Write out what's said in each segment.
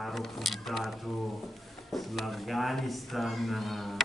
Ho puntato sull'Afghanistan,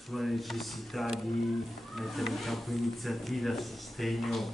sulla necessità di mettere in campo iniziative a sostegno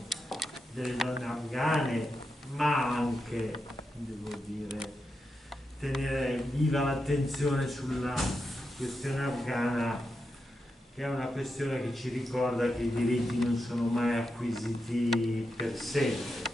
delle donne afghane, ma anche, devo dire, tenere viva l'attenzione sulla questione afghana, che è una questione che ci ricorda che i diritti non sono mai acquisiti per sempre.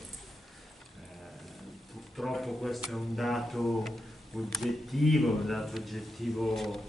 Eh, purtroppo questo è un dato oggettivo, un dato oggettivo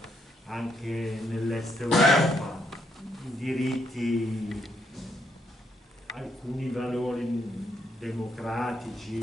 anche nell'est Europa, i diritti, alcuni valori democratici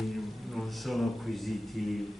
non sono acquisiti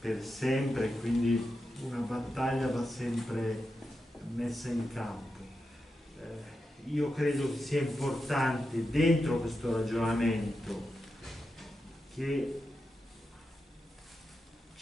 per sempre, quindi una battaglia va sempre messa in campo. Eh, io credo che sia importante dentro questo ragionamento che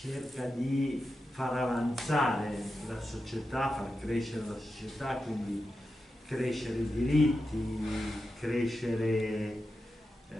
cerca di far avanzare la società, far crescere la società, quindi crescere i diritti, crescere eh,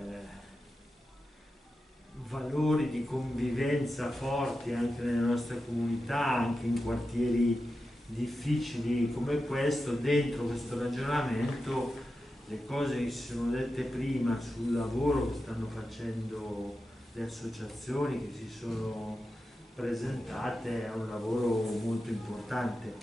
valori di convivenza forti anche nelle nostre comunità, anche in quartieri difficili come questo, dentro questo ragionamento le cose che si sono dette prima sul lavoro che stanno facendo le associazioni che si sono presentate è un lavoro molto importante.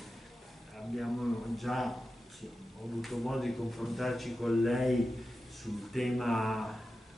Abbiamo già sì, ho avuto modo di confrontarci con lei sul tema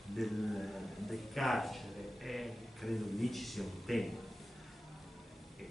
del, del carcere e credo lì ci sia un tema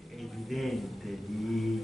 evidente di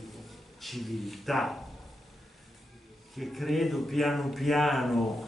civiltà che credo piano piano,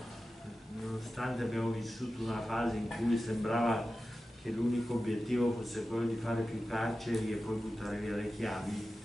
nonostante abbiamo vissuto una fase in cui sembrava che l'unico obiettivo fosse quello di fare più carceri e poi buttare via le chiavi,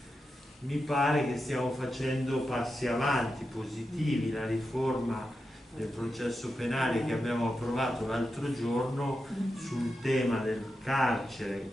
mi pare che stiamo facendo passi avanti positivi, la riforma del processo penale che abbiamo approvato l'altro giorno sul tema del carcere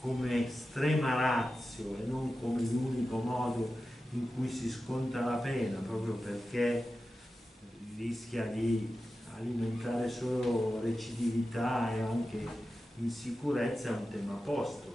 come estrema razio e non come l'unico modo in cui si sconta la pena, proprio perché rischia di alimentare solo recidività e anche insicurezza è un tema posto,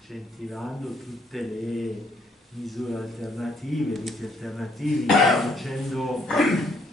incentivando tutte le misure alternative, riti alternativi, introducendo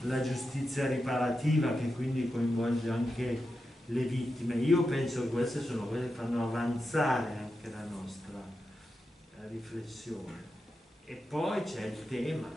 la giustizia riparativa che quindi coinvolge anche le vittime. Io penso che queste sono quelle che fanno avanzare anche la nostra eh, riflessione. E poi c'è il tema.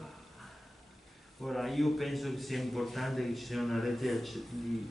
Ora io penso che sia importante che ci sia una rete di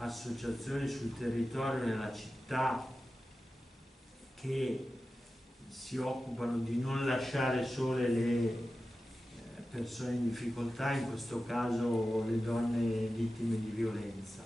associazioni sul territorio, città, città che si occupano di non lasciare sole le eh, persone in difficoltà, in questo caso le donne vittime di violenza.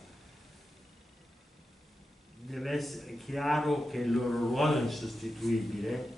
Deve essere chiaro che il loro ruolo è insostituibile,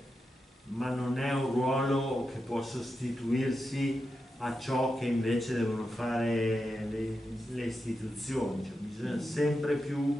ma non è un ruolo che può sostituirsi a ciò che invece devono fare le, le istituzioni, cioè bisogna sempre più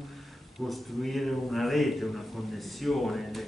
costruire una rete, una connessione, le,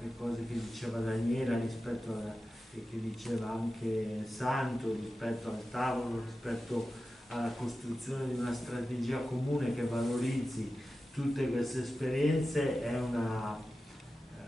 le cose che diceva Daniela rispetto a, e che diceva anche Santo rispetto al tavolo, rispetto alla costruzione di una strategia comune che valorizzi tutte queste esperienze è una eh,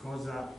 cosa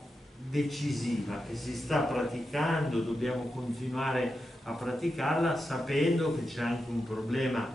decisiva che si sta praticando, dobbiamo continuare a praticarla sapendo che c'è anche un problema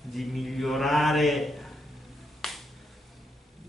di migliorare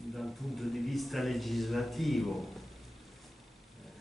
dal punto di vista legislativo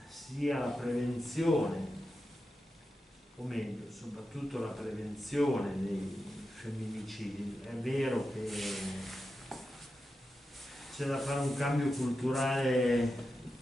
sia la prevenzione, o meglio, soprattutto la prevenzione dei femminicidi. È vero che c'è da fare un cambio culturale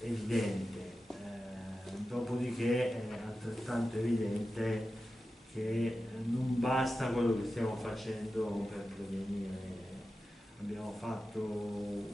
evidente, eh, dopodiché è altrettanto evidente che non basta quello che stiamo facendo per prevenire abbiamo fatto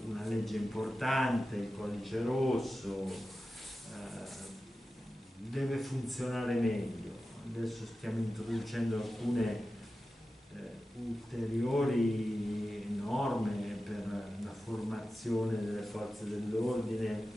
una legge importante, il codice rosso, eh, deve funzionare meglio. Adesso stiamo introducendo alcune eh, ulteriori norme per la formazione delle forze dell'ordine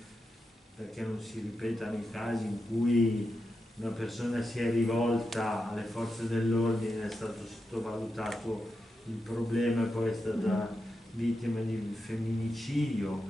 perché non si ripetano i casi in cui una persona si è rivolta alle forze dell'ordine, è stato sottovalutato il problema e poi è stata vittima di femminicidio,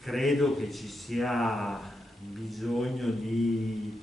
credo che ci sia bisogno di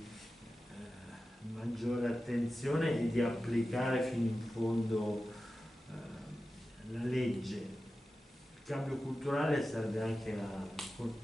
eh, maggiore attenzione e di applicare fino in fondo eh, la legge. Il cambio culturale serve anche a, a,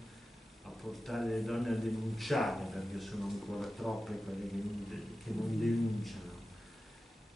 portare le donne a denunciare, perché sono ancora troppe quelle che non, che non denunciano.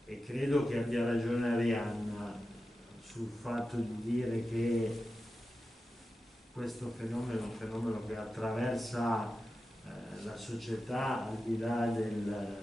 E credo che abbia ragione Arianna sul fatto di dire che questo fenomeno è un fenomeno che attraversa eh, la società al di là del,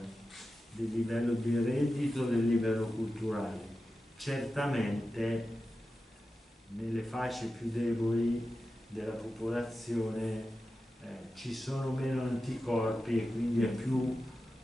del livello di reddito, del livello culturale. Certamente nelle fasce più deboli della popolazione eh, ci sono meno anticorpi e quindi è più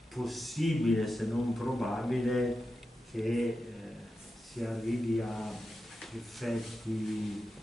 possibile, se non probabile, che eh, si arrivi a effetti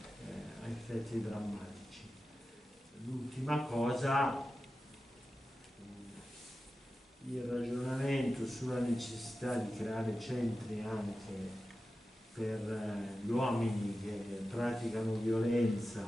a effetti drammatici. L'ultima cosa, il ragionamento sulla necessità di creare centri anche per eh, gli uomini che praticano violenza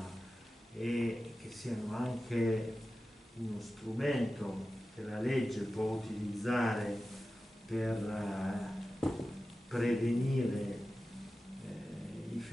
e che siano anche uno strumento che la legge può utilizzare per eh, prevenire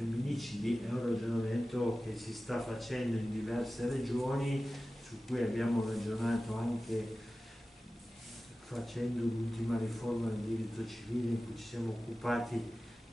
femminicidi è un ragionamento che si sta facendo in diverse regioni, su cui abbiamo ragionato anche facendo l'ultima riforma del diritto civile in cui ci siamo occupati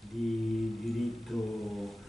di diritto eh,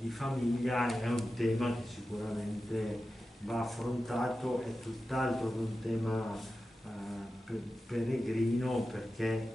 di famiglia, è un tema che sicuramente va affrontato, è tutt'altro che un tema eh, peregrino perché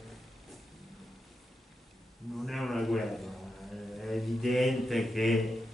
non è una guerra, è evidente che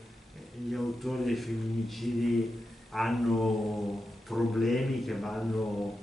gli autori dei femminicidi hanno problemi che vanno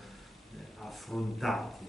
eh, affrontati,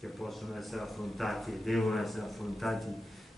che possono essere affrontati e devono essere affrontati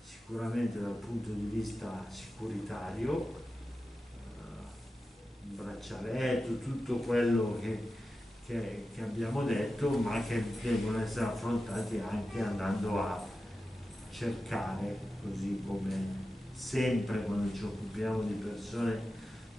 sicuramente dal punto di vista sicuritario, eh, braccialetto, tutto quello che, che, che abbiamo detto, ma che devono essere affrontati anche andando a cercare, così come sempre quando ci occupiamo di persone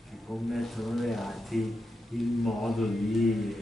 che commettono reati, il modo di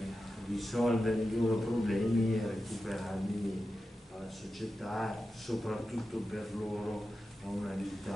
risolvere i loro problemi e recuperarli alla società, soprattutto per loro a una vita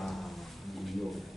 migliore.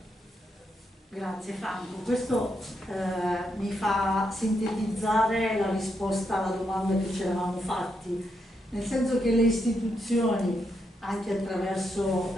Grazie Franco, questo eh, mi fa sintetizzare la risposta alla domanda che ci eravamo fatti, nel senso che le istituzioni anche attraverso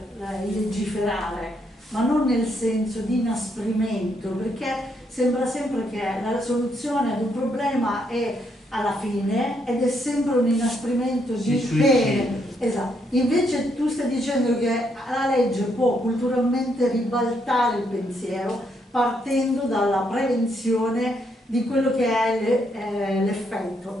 il legiferare, ma non nel senso di inasprimento, perché sembra sempre che la soluzione ad un problema è alla fine ed è sempre un inasprimento di pene. Esatto. Invece tu stai dicendo che la legge può culturalmente ribaltare il pensiero partendo dalla prevenzione di quello che è eh, l'effetto,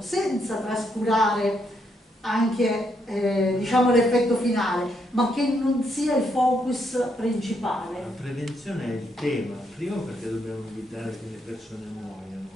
senza trascurare anche eh, diciamo l'effetto finale, ma che non sia il focus principale. La prevenzione è il tema, primo perché dobbiamo evitare che le persone muoiano,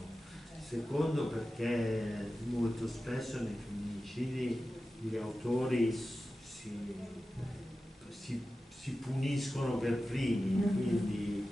secondo perché molto spesso nei femminicidi gli autori si, si, si puniscono per primi, mm-hmm. quindi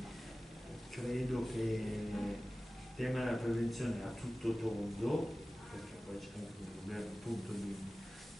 credo che il tema della prevenzione a tutto tondo, perché poi c'è anche un problema appunto di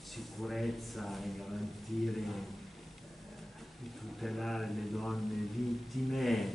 sicurezza e garantire eh, tutelare le donne vittime, eh,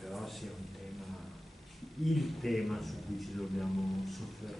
però sia un il tema su cui ci dobbiamo soffermare.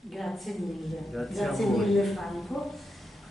Grazie mille, grazie, grazie mille Franco.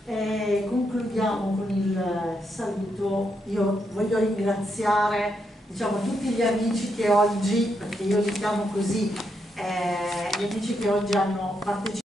Eh, concludiamo con il saluto, io voglio ringraziare diciamo, tutti gli amici che oggi, perché io li chiamo così, eh, gli amici che oggi hanno partecipato